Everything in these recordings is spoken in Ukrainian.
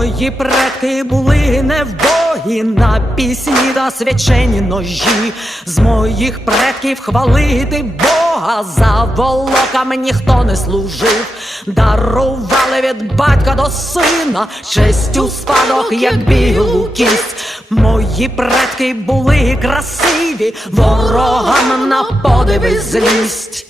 Мої предки були невбогі на пісні та свячені ножі. З моїх предків хвалити Бога за волоками ніхто не служив. Дарували від батька до сина честю спадок, як білу кість. Мої предки були красиві, ворогам на подиви злість.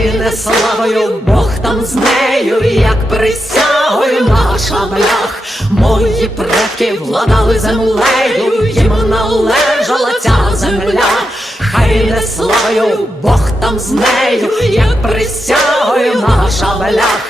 Не славою Бог там з нею, як присягою на шаблях. Мої предки владали землею, їм належала ця земля. Хай не славою Бог там з нею, як присягою на шаблях.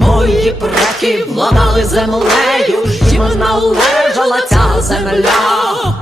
Мої предки владали землею, їм належала ця земля.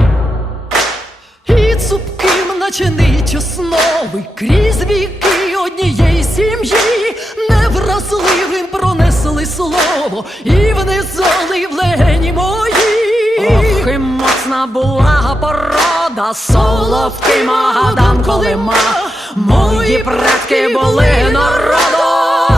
І цупким начинить основи крізь віки однієї сім'ї, невразливим пронесли слово і внизали в легені мої. Ох, і моцна була порода, соловки магадам колима. Мої предки були народом.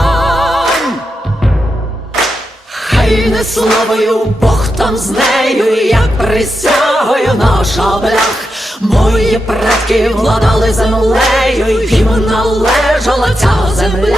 Хай не словою Бог там з нею, як присягою на шаблях. Мої предки владали землею, їм належала ця земля.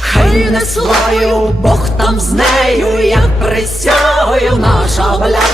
Хай не славою Бог там з нею, як присягою на шаблях.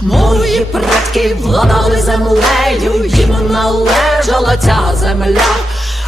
Мої предки владали землею, їм належала ця земля.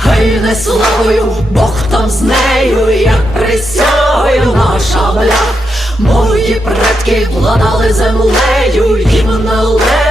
Хай не славою Бог там з нею, як присягою на шаблях. Мої предки владали землею, їм належала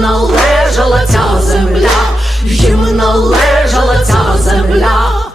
належала ця земля, їм належала ця земля.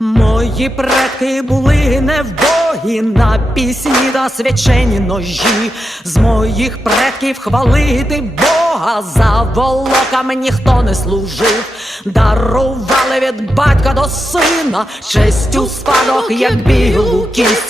Мої предки були невбогі на пісні та свячені ножі. З моїх предків хвалити Бога за волоками ніхто не служив. Дарували від батька до сина честю спадок, як білу кість.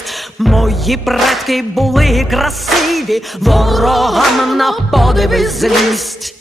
Мої предки були красиві, ворогам на подиви злість.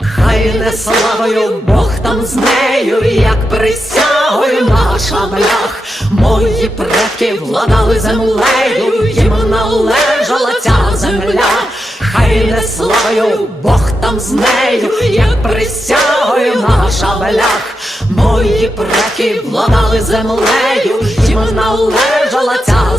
Хай не славою Бог там з нею, як присягою на шаблях. Мої предки владали землею, їм належала ця земля. Хай не славою Бог там з нею, як присягою на шаблях. Мої предки владали землею, їм належала ця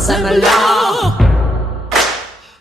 земля.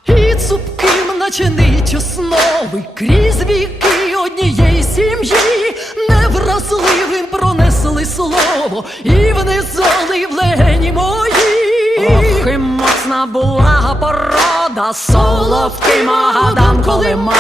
І цупким начинить основи крізь віки однієї сім'ї, невразливим пронесли слово і внизали в легені мої. Ох, і моцна була порода, соловки магадам колима.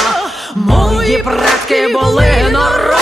Мої предки були народом.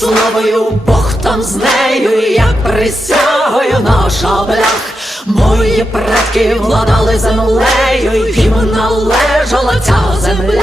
Словою Бог там з нею, як присягою на шаблях. Мої предки владали землею, їм належала ця земля.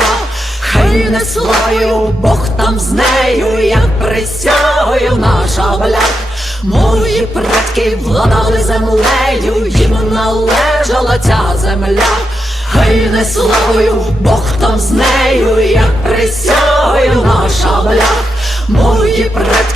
Хай не славою Бог там з нею, як присягою на шаблях. Мої предки владали землею, їм належала ця земля. Хай не славою Бог з нею, як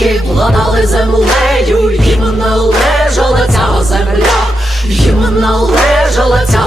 Предки владали землею, їм належала ця земля, їм належала ця